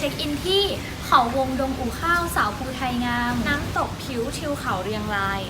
ชมไปเช็คอินที่เขาวงดงอู่ข้าวสาวภูไทยงาม น้ำตกผิวทิวเขาเรียงราย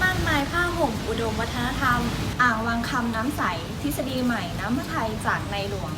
ม่านไม้ผ้าห่มอุดมวัฒนธรรม อ่างวังคำน้ำใส ทฤษฎีใหม่น้ำพระไทยจากในหลวง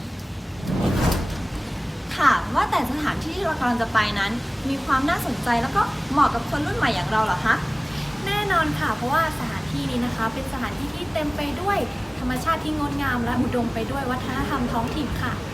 ค่ะว่าแต่สถานที่ที่เรากำลังจะไปนั้น มีความน่าสนใจแล้วก็เหมาะกับคนรุ่นใหม่อย่างเราเหรอคะแน่นอนค่ะ เพราะว่าสถานที่นี้นะคะ เป็นสถานที่ที่เต็มไปด้วยธรรมชาติที่งดงาม และอุดมไปด้วยวัฒนธรรมท้องถิ่นค่ะใ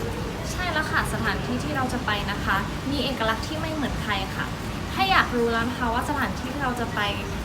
ช่แล้วค่ะ สถานที่ที่เราจะไปนะคะ มีเอกลักษณ์ที่ไม่เหมือนใครค่ะ ถ้าอยากรู้แล้วนะคะว่าสถานที่ที่เราจะไป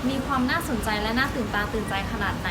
มีความน่าสนใจและน่าตื่นตาตื่นใจขนาดไหน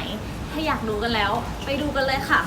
ถ้าอยากรู้กันแล้ว ไปดูกันเลยค่ะ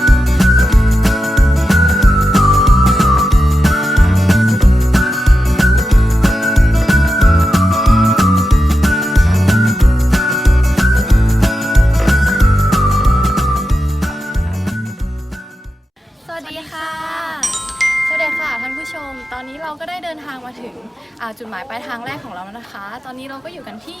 เราก็อยู่กันที่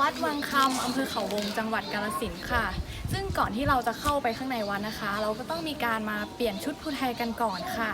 วัดวังคำอำเภอเขาวงจังหวัดกาฬสินธุ์ค่ะ ซึ่งก่อนที่เราจะเข้าไปข้างในวัดนะคะ เราก็ต้องมีการมาเปลี่ยนชุดภูไทยกันก่อนค่ะ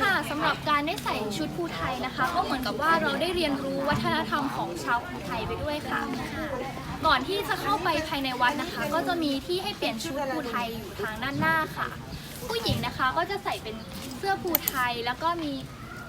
ค่ะสำหรับการได้ใส่ชุดภูไทยนะคะ ก็เหมือนกับว่าเราได้เรียนรู้วัฒนธรรมของชาวภูไทยไปด้วยค่ะ ก่อนที่จะเข้าไปภายในวัดนะคะ ก็จะมีที่ให้เปลี่ยนชุดภูไทยอยู่ทางด้านหน้าค่ะ ผู้หญิงนะคะก็จะใส่เป็นเสื้อภูไทยแล้วก็มี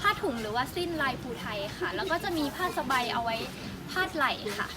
ผ้าถุงหรือว่าสิ้นลายภูไทยค่ะ แล้วก็จะมีผ้าสบายเอาไว้พาดไหล่ค่ะ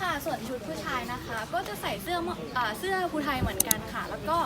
ค่ะ ส่วนชุดผู้ชายนะคะ ก็จะใส่เสื้อมอ่าเสื้อภูไทยเหมือนกันค่ะ แล้วก็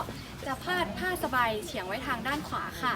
จะพาดผ้าสบายเฉียงไว้ทางด้านขวาค่ะ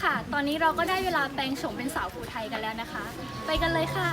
ค่ะ ตอนนี้เราก็ได้เวลาแปลงโฉมเป็นสาวภูไทยกันแล้วนะคะ ไปกันเลยค่ะ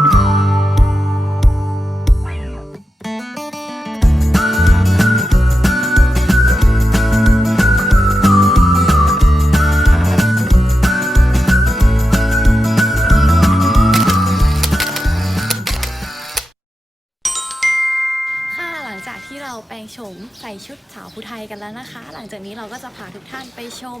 ฉมใส่ชุดสาวภูไทยกันแล้วนะคะ หลังจากนี้เราก็จะพาทุกท่านไปชม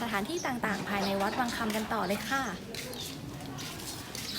สถานที่ต่างๆ ภายในวัดวังคำกันต่อเลยค่ะ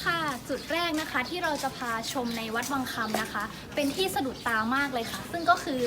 ค่ะจุดแรกนะคะที่เราจะพาชมในวัดวังคำนะคะ เป็นที่สะดุดตามากเลยค่ะ ซึ่งก็คือ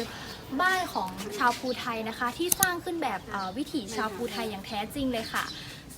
บ้านของชาวภูไทยนะคะ ที่สร้างขึ้นแบบวิถีชาวภูไทยอย่างแท้จริงเลยค่ะ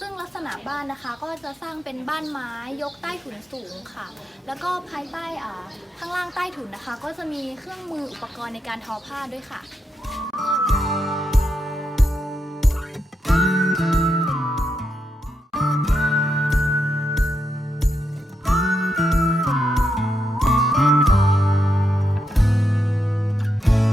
ซึ่งลักษณะบ้านนะคะก็จะสร้างเป็นบ้านไม้ยกใต้ถุนสูงค่ะ แล้วก็ภายใต้อ่าข้างล่างใต้ถุนนะคะ ก็จะมีเครื่องมืออุปกรณ์ในการทอผ้าด้วยค่ะและ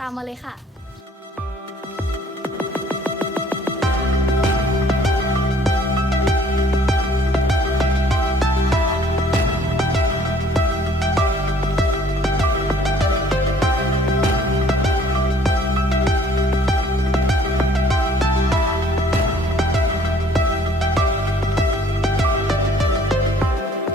ตามมาเลยค่ะ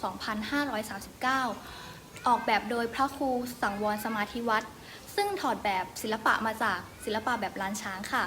2539 ออกแบบโดยพระครูสังวรสมาธิวัตรซึ่งถอดแบบศิลปะมาจากศิลปะแบบล้านช้างค่ะ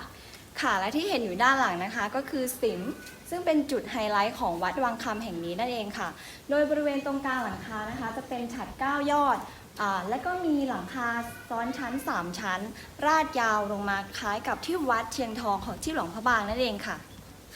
ค่ะและที่เห็นอยู่ด้านหลังนะคะก็คือสิมซึ่งเป็นจุดไฮไลท์ของวัดวังคำแห่งนี้นั่นเองค่ะ โดยบริเวณตรงกลางหลังคานะคะ จะเป็นฉัด9ยอดอ่าและก็มีหลังคาซ้อนชั้น 3 ชั้น ราดยาวลงมาคล้ายกับที่วัดเชียงทองของที่หลวงพระบางนั่นเองค่ะ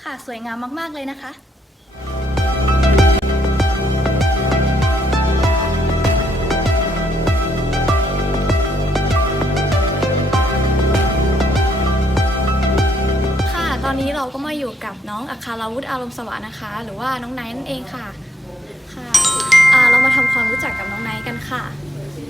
ค่ะสวยงามมากๆเลยนะคะ เราก็มาอยู่กับน้องอัคาราวุธอารมณ์สวัสดิ์นะคะ หรือว่าน้องไนท์นั่นเองค่ะค่ะอ่าเรามาทำความรู้จักกับน้องไนท์กันค่ะ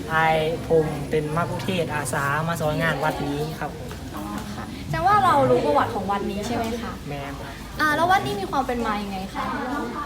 ไอผมเป็นมักคุเทศก์อาสามาสอนงานวัดนี้ครับผมอ๋อค่ะแจ้ว่าเรารู้ประวัติของวัดนี้ใช่ไหมคะแม่นอ่าแล้ววัดนี้มีความเป็นมาอย่างไงคะ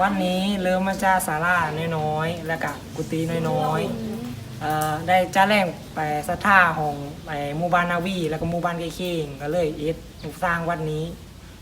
วันนี้เริ่มมาจากศาลาน้อยๆ แล้วก็กุฏิน้อยๆเอ่อได้จ้าแรงไปศรัทธาของไอหมู่บ้านนาวี แล้วก็หมู่บ้านใกล้เคียงก็เลยเอ็ดสร้างวัดนี้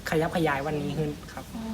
ขยับขยายวันนี้ขึ้นครับ อ๋อ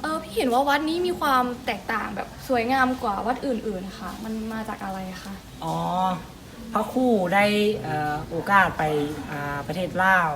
เออพี่เห็นว่าวัดนี้มีความแตกต่างแบบสวยงามกว่าวัดอื่นๆค่ะ มันมาจากอะไรคะอ๋อพระครู่ได้เอ่อโอกาสไปอ่าประเทศลาว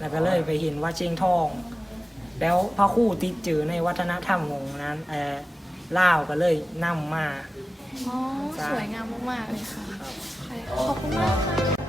แล้วก็เลยไปเห็นวัดเชียงทอง แล้วพระครู่ติดจือในวัฒนธรรมของนั้นเอ่อลาวก็เลยนำมา อ๋อจ้ะสวยงามมากๆเลยค่ะ ขอบคุณมากค่ะค่ะ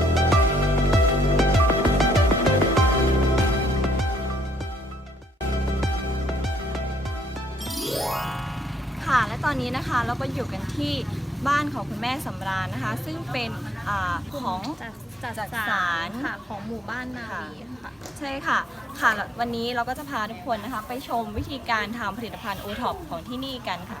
จากจากศาลค่ะของหมู่บ้านนาวีค่ะ ใช่ค่ะ ค่ะแล้ววันนี้เราก็จะพาทุกคนนะคะ ไปชมวิธีการทำผลิตภัณฑ์โอท็อปของที่นี่กันค่ะ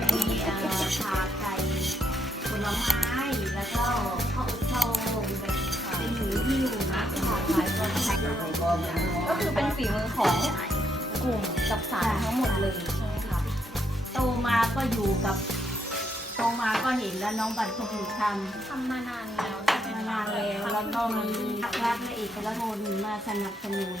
ทำมานานแล้วำมานานแล้วแล้วก็มีภาครัฐและเอกชนมาสนับสนุน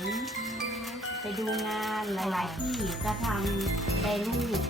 ไปดูงานหลาย ๆ ที่ก็ทำได้รูป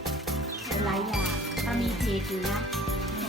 หลายอย่างก็มีเพจอยู่นะ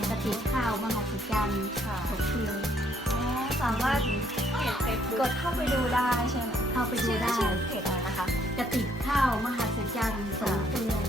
กระติกข้าวมหัศจรรย์ค่ะตกเครืออ๋อสามารถกดเข้าไปดูได้ใช่ไหมเข้าไปดูได้ชื่อเพจอะไรนะคะกระติกข้าวมหัศจรรย์สงเตือนอ่ากระต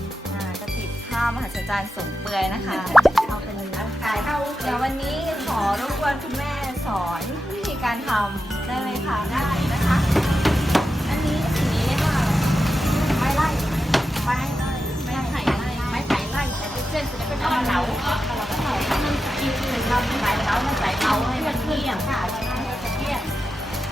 ิกข้าวมหัศจรรย์สงเปื่อยนะคะ เอาไปเลยนะค่ะเดี๋ยววันนี้ขอรบกวนคุณแม่สอนวิธีการทำได้ไหมคะได้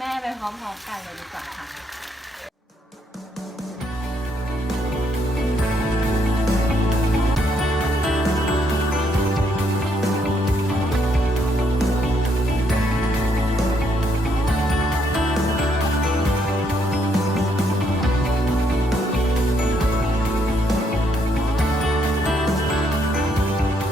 แม่ไปพร้อมๆกันเลยดีกว่าค่ะ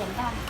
ก็เ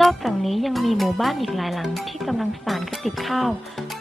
นอกจากนี้ยังมีหมู่บ้านอีกหลายหลังที่กำลังสานกระติบข้าว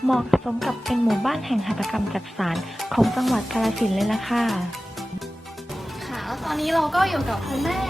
เหมาะสมกับเป็นหมู่บ้านแห่งหัตถกรรมจักสานของจังหวัดกาฬสินธุ์เลยล่ะค่ะ ค่ะแล้วตอนนี้เราก็อยู่กับคุณแม่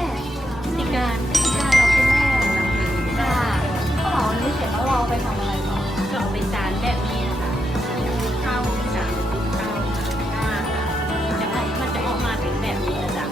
ติการติการเราคุณแม่ค่ะข้าวเหลาอันนี้เสร็จแล้วเราไปทำอะไรต่อก็เอาไปจานแบบนี้นะคะข้าวจานข้าวหน้าค่ะจะให้มันจะออกมาเป็นแบบนี้นะจ๊ะ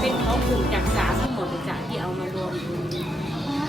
เป็นเขาปลูกจากสาทั้ งหมดเลยจ้ะที่เอามารวม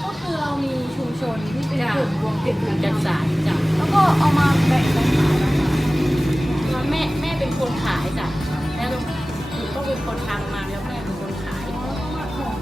ก็คือเรามีชุมชนที่เป็นกลุ่มรวมกลุ่นมปลูกจากสาจ้ะแล้วก็เอามาแบ่งกันขายนะคะแล้วแม่แม่เป็นคนขายจ้ะแล้วหนูก็เป็นคนทำมาแล้วแม่เป็นคนขาย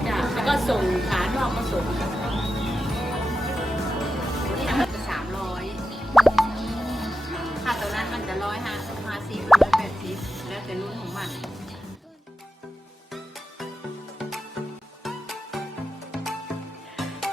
จ้ะแล้วก็ส่งขานอกก็ส่งนี่มันจะสามร้อยค่าตัวนั้นมันจะร้อยห้าห้าสิบร้อยแปดสิบแล้วแต่รุ่นของมัน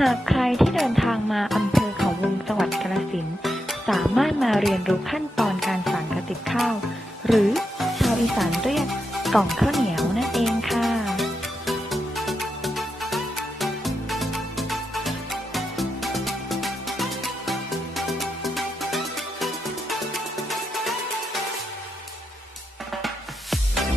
หากใครที่เดินทางมาอำเภอเขาวงจังหวัดกาฬสินธุ์สามารถมาเรียนรู้ขั้นตอนการสานกระติบข้าว หรือชาวอีสานเรียกกล่องข้าวเหนียว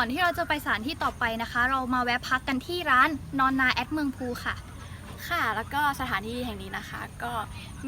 อนก่อนที่เราจะไปสถานที่ต่อไปนะคะ เรามาแวะพักกันที่ร้านนอนนาแอดเมืองภูค่ะ ค่ะ แล้วก็สถานที่แห่งนี้นะคะ ก็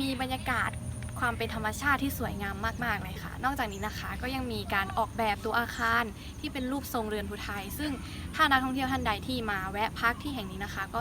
มีบรรยากาศความเป็นธรรมชาติที่สวยงามมาก ๆ เลยค่ะ นอกจากนี้นะคะก็ยังมีการออกแบบตัวอาคารที่เป็นรูปทรงเรือนภูไทย ซึ่งถ้านักท่องเที่ยวท่านใดที่มาแวะพักที่แห่งนี้นะคะ ก็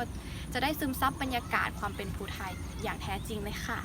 จะได้ซึมซับบรรยากาศความเป็นภูไทยอย่างแท้จริงเลยค่ะ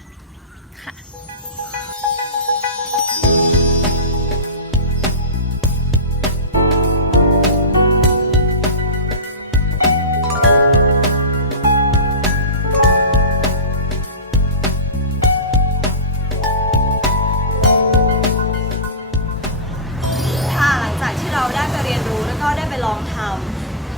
ค่ะค่ะ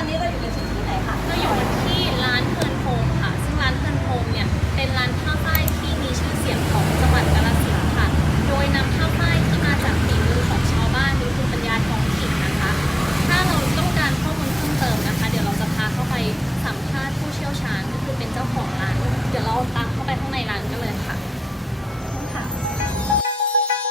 ตอนนี้เราอยู่ในจุดที่ไหนคะเราอยู่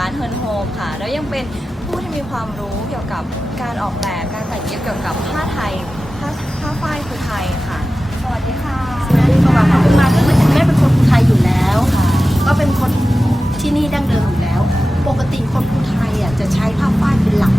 ร้านเฮิร์นโฮมค่ะ แล้วยังเป็นผู้ที่มีความรู้เกี่ยวกับการออกแบบการตัดเย็บเกี่ยวกับผ้าไทยผ้าผ้าฝ้ายคือไทยค่ะ สวัสดีค่ะสวัสดีค่ะมาถึงแม่เป็นคนภูไทยอยู่แล้วค่ะ ก็เป็นคนที่นี่ดั้งเดิมอยู่แล้ว ปกติคนภูไทยอะจะใช้ผ้าฝ้ายเป็นหลัก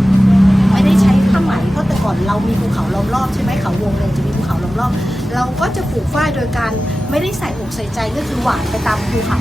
ไม่ได้ใช้ผ้าไหมเพราะแต่ก่อนเรามีภูเขาล้อมรอบใช่ไหมเขาวงเลยจะมีภูเขาล้อมรอบ เราก็จะปลูกฝ้ายโดยการไม่ได้ใส่อกใส่ใจก็คือหวานไปตามภูเขา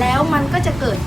แล้วมันก็จะเกิด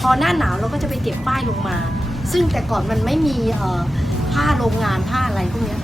พอหน้าหนาวเราก็จะไปเก็บฝ้ายลงมา ซึ่งแต่ก่อนมันไม่มีผ้าโรงงานผ้าอะไรพวกนี้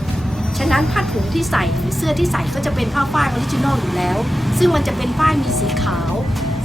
ฉะนั้นผ้าถุงที่ใส่หรือเสื้อที่ใส่ก็จะเป็นผ้าฝ้ายออริจินอลอยู่แล้ว ซึ่งมันจะเป็นฝ้ายมีสีขาว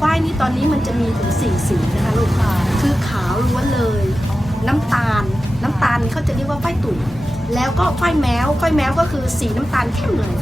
ฝ้ายนี้ตอนนี้มันจะมีถึงสี่สีนะคะลูกค่ะคือขาวล้วนเลย น้ำตาล น้ำตาลนี่เขาจะเรียกว่าฝ้ายตุ๋ยแล้วก็ฝ้ายแมวฝ้ายแมวก็คือสีน้ำตาลเข้มเลย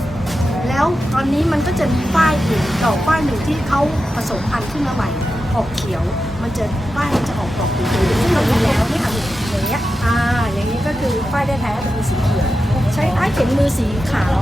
แล้วตอนนี้มันก็จะมีฝ้ายอื่นดอกฝ้ายหนึ่งที่เขาผสมพันธุ์ขึ้นมาใหม่ ออกเขียว มันจะฝ้ายมันจะออกดอกเหลืองๆซึ่งเรามีแล้วนี่ค่ะอย่างเงี้ยอ่าอย่างนี้ก็คือฝ้ายได้แท้ๆจะเป็นสีเขียวใช้ใต้เข็มมือสีขาว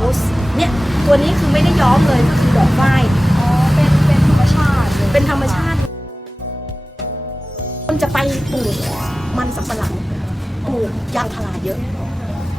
เนี่ยตัวนี้คือไม่ได้ย้อมเลยก็คือดอกฝ้ายอ๋อเป็นเป็นธรรมชาติเป็นธรรมชาติมันจะไปปลูกมันสับปะหลังปลูกยางพาราเยอะ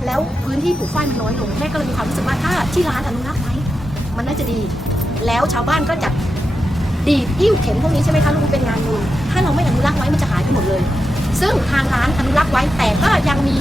แล้วพื้นที่ปลูกฝ้ายมันน้อยลงแม่ก็เลยมีความรู้สึกว่าถ้าที่ร้านอนุรักษ์ไว้มันน่าจะดี แล้วชาวบ้านก็จะ ดีดอิ่วเข็มพวกนี้ใช่ไหมคะลูกเป็นงานบุญถ้าเราไม่อนุรักษ์ไว้มันจะหายไปหมดเลย ซึ่งทางร้านอนุรักษ์ไว้แต่ก็ยังมี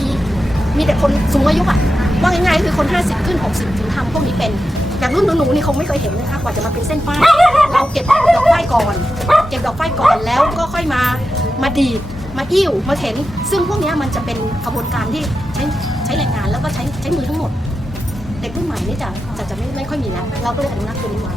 มีแต่คนสูงอายุอะว่าง่ายๆคือคน 50 ขึ้น 60 ถึงทำพวกนี้เป็นอย่างรุ่นหนูๆนี่คงไม่เคยเห็นนะคะกว่าจะมาเป็นเส้นฝ้ายเราเก็บดอกฝ้ายก่อน เก็บดอกฝ้ายก่อนแล้วก็ค่อยมามาดีดมาอิ่วมาเข็น ซึ่งพวกนี้มันจะเป็นกระบวนการที่ใช้ใช้แรงงานแล้วก็ใช้ใช้มือทั้งหมด เด็กรุ่นใหม่นี่จะจะจะไม่ไม่ค่อยมีแล้ว เราก็เลยอนุรักษ์ตัวนี้ไว้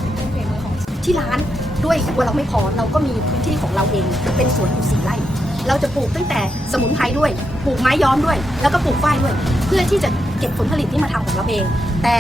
ที่ร้าน ด้วยตัวเราไม่พอเราก็มีพื้นที่ของเราเอง เป็นสวนอยู่สี่ไร่ เราจะปลูกตั้งแต่สมุนไพรด้วย ปลูกไม้ย้อมด้วย แล้วก็ปลูกฝ้ายด้วย เพื่อที่จะเก็บผลผลิตที่มาทำของเราเอง แต่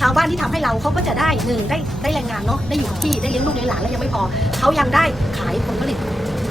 ชาวบ้านที่ทำให้เราเขาก็จะได้หนึ่งได้ได้แรงงานเนาะได้อยู่กับที่ได้เลี้ยงลูกเลี้ยงหลานแล้วยังไม่พอเขายังได้ขายผลผลิต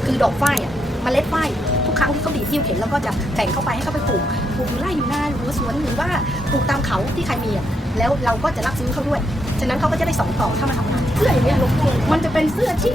คือดอกฝ้ายอะเมล็ดฝ้ายทุกครั้งที่เขาดีดยิ้วเข็นแล้วก็จะแบ่งเข้าไปให้เขาไปปลูกปลูกอยู่ไร่อยู่นาหรือสวนหรือว่าปลูกตามเขาที่ใครมีอะแล้วเราก็จะรับซื้อเขาด้วย ฉะนั้นเขาก็จะได้สองต่อเข้ามาทำงานเสื้ออย่างเงี้ยลูกมันจะเป็นเสื้อที่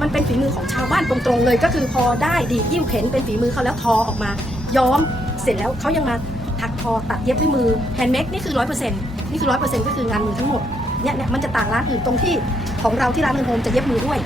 มันเป็นฝีมือของชาวบ้านตรงๆเลย ก็คือพอได้ดีดยิ้วเข็นเป็นฝีมือเขาแล้วทอออกมา ย้อมเสร็จแล้วเขายังมาถักทอตัดเย็บด้วยมือแฮนด์เมดนี่คือร้อยเปอร์เซ็นต์นี่คือร้อยเปอร์เซ็นต์ก็คืองานมือทั้งหมดเนี่ยเนี่ยมันจะต่างร้านอื่นตรงที่ของเราที่ร้านเงินโฮมจะเย็บมือด้วย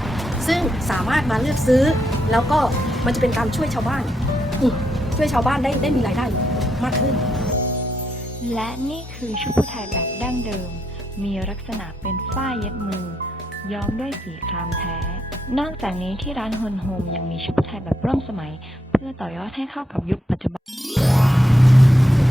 ซึ่งสามารถมาเลือกซื้อ แล้วก็มันจะเป็นการช่วยชาวบ้านอืมช่วยชาวบ้านได้ได้มีรายได้มากขึ้น และนี่คือชุดผู้ไทยแบบดั้งเดิม มีลักษณะเป็นฝ้ายเย็บมือ ย้อมด้วยสีครามแท้ นอกจากนี้ที่ร้านฮนโฮมยังมีชุดผู้ไทยแบบร่วมสมัย เพื่อต่อยอดให้เข้ากับยุคปัจจุบัน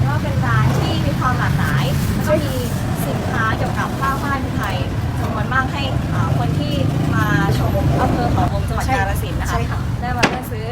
ก็เป็นร้านที่มีความหลากหลายแล้วก็มีสินค้าเกี่ยวกับผ้าฝ้ายไทยจำนวนมากให้อ่าคนที่มาชมอำเภอเขาวงจังหวัดใช่กาฬสินธุ์นะคะใช่ค่ะได้มาเลือกซื้อ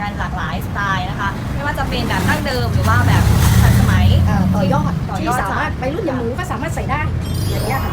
การหลากหลายสไตล์นะคะ ไม่ว่าจะเป็นแบบดั้งเดิมหรือว่าแบบทันสมัย เอ่อต่อยอดต่อยที่อดสามารถไปรุ่นอย่างหนูก็สามารถใส่ได้อย่างเงี้ยค่ะ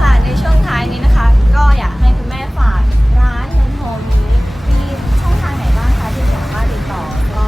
ค่ะในช่วงท้ายนี้นะคะ ก็อยากให้คุณแม่ฝากร้านเงินโฮมนี้มีช่องทางไหนบ้างคะที่สามารถติดต่อ อ๋อ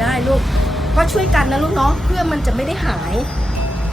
ได้ลูกก็ช่วยกันนะลูกเนาะเพื่อมันจะไม่ได้หาย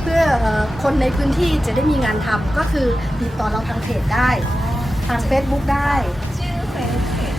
เพื่อเอ่อคนในพื้นที่จะได้มีงานทำก็คือติดต่อเราทางเพจได้ ทาง Facebook ได้ชื่อเฟซเพจ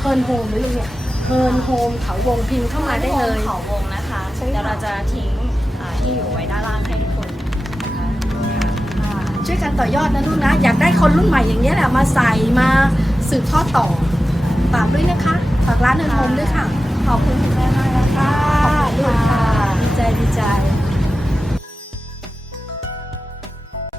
เฮิร์นโฮมหรือลูกเนี่ย เฮิร์นโฮมเขาวงพิมพ์เข้ามาได้เลยเขาวงนะคะใช่ค่ะ เดี๋ยวเราจะทิ้งอ่าที่อยู่ไว้ด้านล่างให้ทุกคนนะคะค่ะช่วยกันต่อยอดนะลูกนะ อยากได้คนรุ่นใหม่อย่างเนี้ยแหละมาใส่มาสืบทอดต่อฝากด้วยนะคะฝากร้านเฮิร์นโฮมด้วยค่ะขอบคุณคุณแม่มากนะคะ ขอบคุณค่ะ ดีใจดีใจ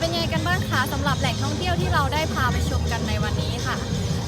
เป็นยังไงกันบ้างคะสำหรับแหล่งท่องเที่ยวที่เราได้พาไปชมกันในวันนี้ค่ะ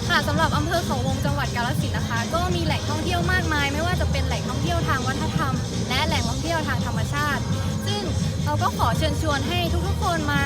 ค่ะสำหรับอำเภอเขาวงจังหวัดกาฬสินธุ์นะคะ ก็มีแหล่งท่องเที่ยวมากมาย ไม่ว่าจะเป็นแหล่งท่องเที่ยวทางวัฒนธรรม และแหล่งท่องเที่ยวทางธรรมชาติ ซึ่งเราก็ขอเชิญชวนให้ทุกๆคนมา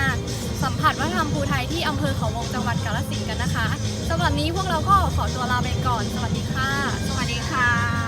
สัมผัสวัฒนธรรมภูไทยที่อำเภอเขาวงจังหวัดกาฬสินธุ์กันนะคะสำหรับนี้พวกเราก็ขอตัวลาไปก่อน สวัสดีค่ะ สวัสดีค่ะ